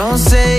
don't say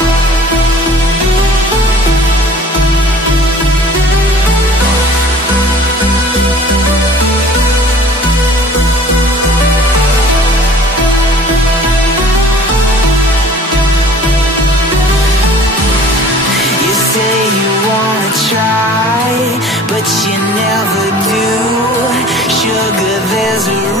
as it